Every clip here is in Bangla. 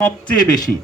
সবচেয়ে বেশি।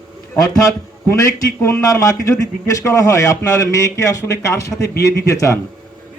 অর্থাৎ কোন একটি কন্যার মাকে যদি জিজ্ঞেস করা হয়, আপনার মেয়েকে আসলে কার সাথে বিয়ে দিতে চান?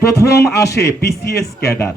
প্রথম আসে বিসিএস ক্যাডার।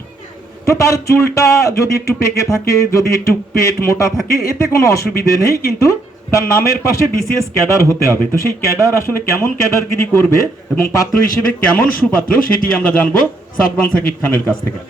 তো তার চুলটা যদি একটু পেকে থাকে, যদি একটু পেট মোটা থাকে, এতে কোনো অসুবিধে নেই, কিন্তু তার নামের পাশে বিসিএস ক্যাডার হতে হবে। তো সেই ক্যাডার আসলে কেমন ক্যাডারগিরি করবে এবং পাত্র হিসেবে কেমন সুপাত্র, সেটি আমরা জানব সাদমান সাকিব খানের কাছ থেকে।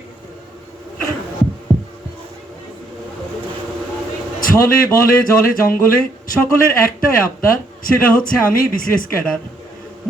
ছলে, বলে, জলে, জঙ্গলে সকলের একটাই আবদার, সেটা হচ্ছে আমি বিসিএস ক্যাডার।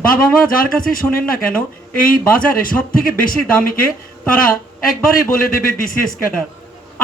বাবা মা যার কাছে শোনেন না কেন, এই বাজারে সব থেকে বেশি দামিকে তারা একবারে বলে দেবে বিসিএস ক্যাডার।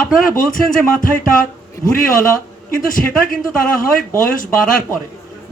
আপনারা বলছেন যে মাথায় টাক ঘুরিওয়ালা কিন্তু সেটা কিন্তু তারা হয় বয়স বাড়ার পরে।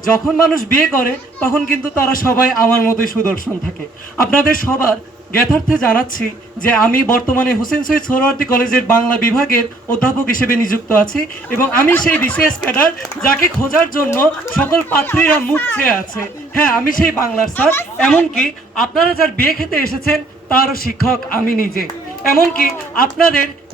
যখন মানুষ বিয়ে করে, তখন কিন্তু তারা সবাই আমার মতোই সুদর্শন থাকে। আপনাদের সবার জ্ঞাতার্থে জানাচ্ছি যে আমি বর্তমানে হোসেন সৈয়দ সোহরাওয়ার্দী কলেজের বাংলা বিভাগের অধ্যাপক হিসেবে নিযুক্ত আছি এবং আমি সেই বিশেষ ক্যাডার যাকে খোঁজার জন্য সকল পাত্রীরা মুখ চেয়ে আছে। হ্যাঁ আমি সেই বাংলার স্যার। এমনকি আপনারা যার বিয়ে খেতে এসেছেন, তারও শিক্ষক আমি নিজে। এমনকি আপনাদের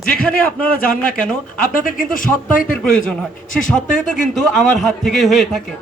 যেখানে আপনারা যান না কেন, আপনাদের কিন্তু সত্তাহিতের প্রয়োজন হয়। সেই সত্তাহিত কিন্তু আমার হাত থেকেই হয়ে থাকে।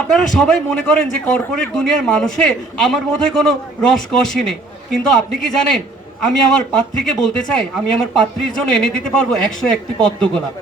আপনারা সবাই মনে করেন যে কর্পোরেট দুনিয়ার মানুষে আমার বোধহয় কোনো রসকসই নেই। কিন্তু আপনি কি জানেন? আমি আমার পাত্রীকে বলতে চাই, আমি আমার পাত্রীর জন্য এনে দিতে পারব একশো একটি পদ্ম গোলাপ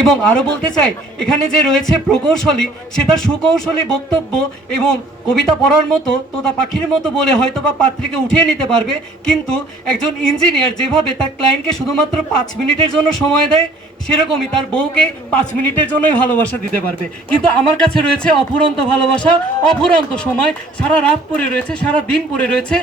এবং আরও বলতে চাই, এখানে যে রয়েছে প্রকৌশলী সে তার সুকৌশলী বক্তব্য এবং কবিতা পড়ার মতো, তোতা পাখির মতো বলে হয়তো বা পাত্রীকে উঠিয়ে নিতে পারবে, কিন্তু একজন ইঞ্জিনিয়ার যেভাবে তার ক্লায়েন্টকে শুধুমাত্র পাঁচ মিনিটের জন্য সময় দেয়, সেরকমই তার বউকে পাঁচ মিনিটের জন্যই ভালোবাসা দিতে পারবে। কিন্তু আমার কাছে রয়েছে অফুরন্ত ভালোবাসা, অফুরন্ত সময়, সারা রাত পরে রয়েছে, সারা দিন পরে রয়েছে,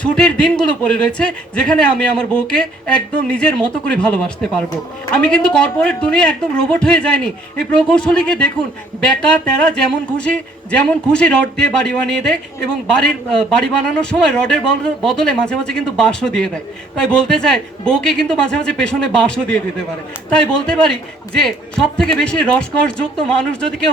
ছুটির দিনগুলো পরে রয়েছে, যেখানে আমি আমার বউকে একদম নিজের মতো করে ভালোবাসতে পারব। আমি কিন্তু কর্পোরেট দুনিয়া একদম রোবট হয়ে যায়নি। এই প্রকৌশলীকে দেখুন বেকা তেরা যেমন খুশি যেমন খুশি রড দিয়ে বাড়ি বানিয়ে দেয় এবং বাড়ির বাড়ি বানানোর সময় রডের বদল- মাঝে মাঝে কিন্তু বাঁশও দিয়ে দেয়। তাই বলতে চাই, বউকে কিন্তু মাঝে মাঝে পেছনে বাঁশও দিয়ে দিতে পারে। তাই বলতে পারি যে সব থেকে বেশি রসকসযুক্ত মানুষ যদি কেউ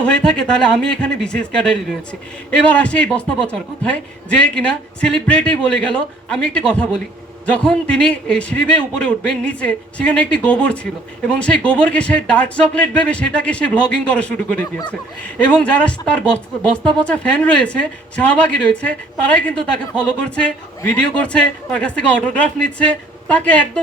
হয়ে থাকে, তাহলে আমি এখানে বিশেষ ক্যাটারি রয়েছি। এবার আসি এই বস্তা পচার কথায়, যে কিনা সেলিব্রিটি বলে গেল, আমি একটি কথা বলি। যখন তিনি এই সিঁড়ি উপরে উঠবেন, নিচে সেখানে একটি গোবর ছিল এবং সেই গোবরকে সে ডার্ক চকলেট ভেবে সেটাকে সে ব্লগিং করা শুরু করে দিয়েছে। এবং যারা তার বস্তা- বস্তা পচা ফ্যান রয়েছে শাহবাগী রয়েছে, তারাই কিন্তু তাকে ফলো করছে ভিডিও করছে, তার কাছ থেকে অটোগ্রাফ নিচ্ছে, তাকে একদম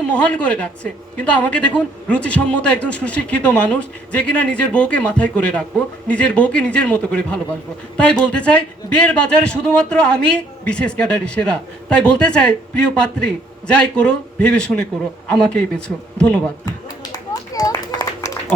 মহান করে রাখছে কিন্তু আমাকে দেখুন, রুচিসম্মত একজন সুশিক্ষিত মানুষ যে কিনা নিজের বউকে মাথায় করে রাখব, নিজের বউকে নিজের মতো করে ভালোবাসবো। তাই বলতে চাই, বিয়ের বাজারে শুধুমাত্র আমি বিশেষ ক্যাডারি সেরা। তাই বলতে চাই, প্রিয় পাত্রী যাই করো, ভেবে শুনে করো, আমাকেই বেছো। ধন্যবাদ।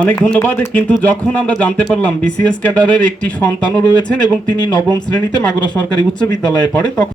অনেক ধন্যবাদ, কিন্তু যখন আমরা জানতে পারলাম বিসিএস ক্যাডারের একটি সন্তানও রয়েছেন এবং তিনি নবম শ্রেণীতে মাগুরা সরকারি উচ্চ বিদ্যালয়ে পড়ে, তখন